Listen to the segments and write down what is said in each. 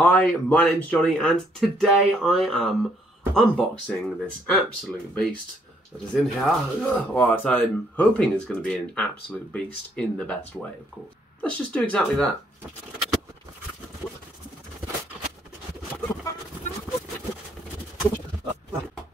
Hi, my name's Jonny and today I am unboxing this absolute beast that is in here. What I'm hoping is going to be an absolute beast in the best way, of course. Let's just do exactly that.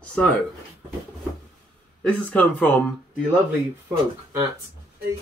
So, this has come from the lovely folk at a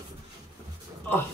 oh,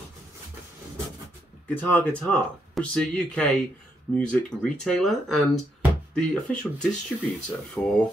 Guitar Guitar, which is a UK music retailer and the official distributor for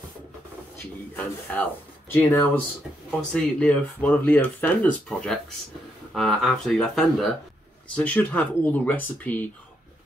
G and L. G and L was obviously Leo, one of Leo Fender's projects uh, after he left Fender, so it should have all the recipe,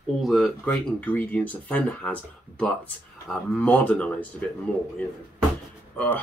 all the great ingredients that Fender has, but uh, modernised a bit more. You know. Uh,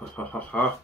ha, ha, ha,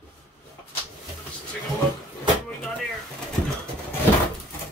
Let's take a look. What we got here?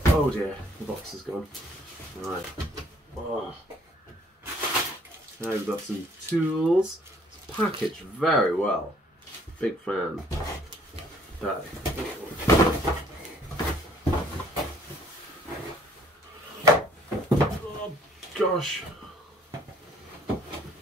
Oh dear, the box is gone. Right. Oh. Now we've got some tools. It's packaged very well. Big fan. That. Oh gosh.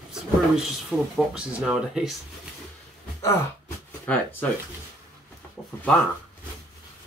This room is just full of boxes nowadays. Ah. Okay, so off the bat,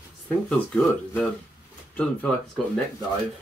this thing feels good. It doesn't feel like it's got neck dive.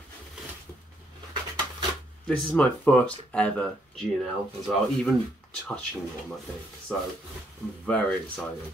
This is my first ever G&L as well, even touching one I think, so I'm very excited.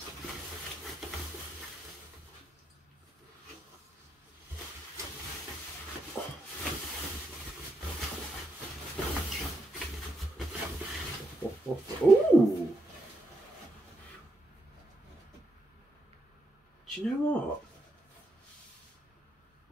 Do you know what?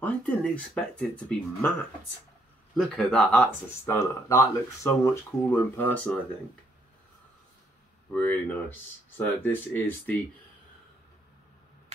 I didn't expect it to be matte. Look at that, that's a stunner. That looks so much cooler in person, I think. Really nice. So this is the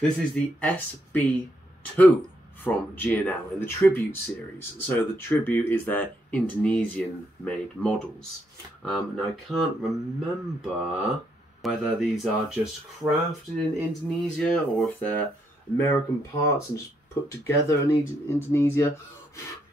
this is the SB2 from G&L in the Tribute series. So the Tribute is their Indonesian made models. Um, now I can't remember whether these are just crafted in Indonesia or if they're American parts and just put together in Indonesia.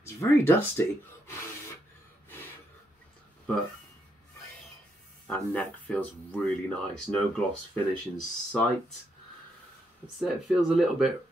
It's very dusty, but that neck feels really nice. No gloss finish in sight. It feels a little bit.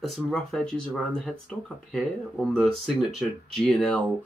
There's some rough edges around the headstock up here on the signature G&L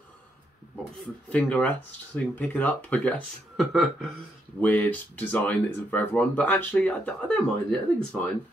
finger rest, so you can pick it up, I guess. Weird design that isn't for everyone, but actually, I don't, I don't mind it. I think it's fine.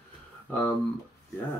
Um, yeah,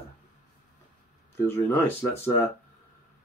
feels really nice. Let's uh,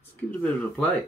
let's give it a bit of a play.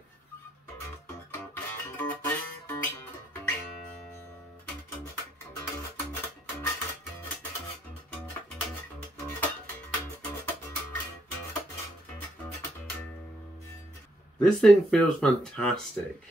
This thing feels fantastic.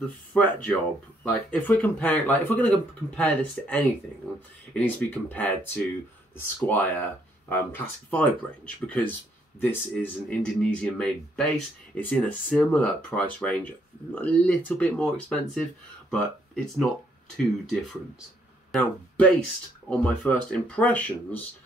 The fret job, like if we're comparing, like if we're going to compare this to anything, it needs to be compared to the Squier um, Classic Vibe range because this is an Indonesian made bass. It's in a similar price range, a little bit more expensive, but it's not too different. Now, based on my first impressions,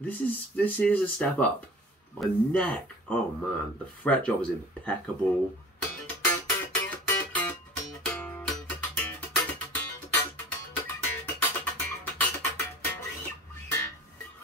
this is this is a step up. The neck, oh man, the fret job is impeccable.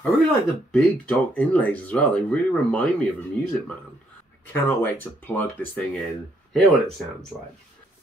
I really like the big dog inlays as well. They really remind me of a Music Man. I cannot wait to plug this thing in, hear what it sounds like.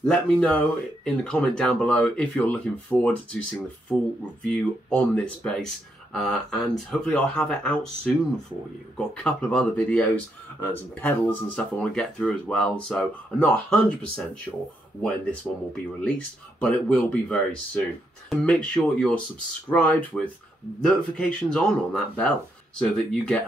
Let me know in the comment down below if you're looking forward to seeing the full review on this bass. Uh, and hopefully I'll have it out soon for you. I've got a couple of other videos, and some pedals and stuff I want to get through as well, so I'm not 100% sure when this one will be released, but it will be very soon. And make sure you're subscribed with notifications on on that bell so that you get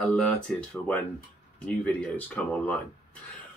alerted for when new videos come online.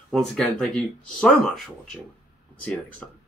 Once again, thank you so much for watching. See you next time.